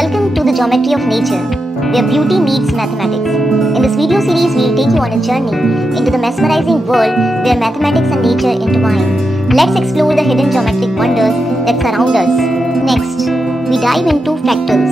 Welcome to the Geometry of Nature, where beauty meets mathematics. In this video series, we'll take you on a journey into the mesmerizing world where mathematics and nature intertwine. Let's explore the hidden geometric wonders that surround us. Next, we dive into fractals,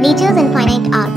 nature's infinite art.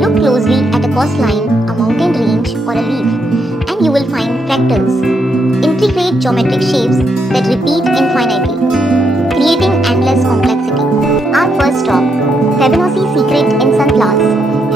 Look closely at a coastline, a mountain range, or a leaf, and you will find fractals, intricate geometric shapes that repeat infinitely,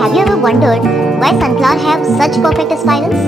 Have you ever wondered why sunflowers have such perfect spirals?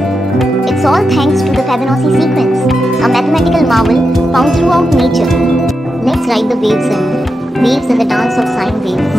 It's all thanks to the Fibonacci sequence, a mathematical marvel found throughout nature. Let's ride the waves in, waves in the dance of sine waves,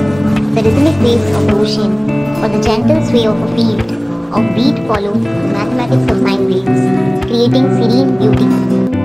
the rhythmic waves of the ocean, or the gentle sway of a field of beat follow the mathematics of sine waves, creating serene beauty.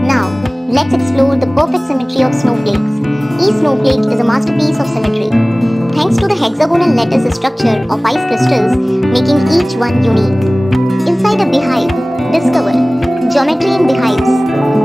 Now, let's explore the perfect symmetry of snowflakes. Each snowflake is a masterpiece of symmetry. Thanks to the hexagonal lattice structure of ice crystals, making each one unique. Inside a beehive, discover geometry in beehives.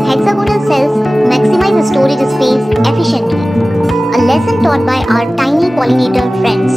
Hexagonal cells maximize the storage space efficiently. A lesson taught by our tiny pollinator friends.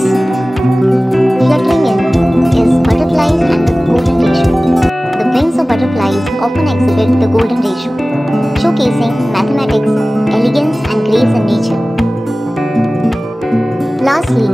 Fluttering in is butterflies and the golden ratio. The wings of butterflies often exhibit the golden ratio, showcasing mathematics, elegance, and grace in nature. Lastly,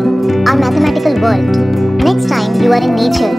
our mathematical world. Next time you are in nature,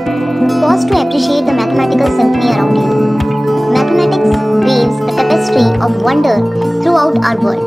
pause to appreciate the mathematical symphony around you. Mathematics weaves a tapestry of wonder throughout our world.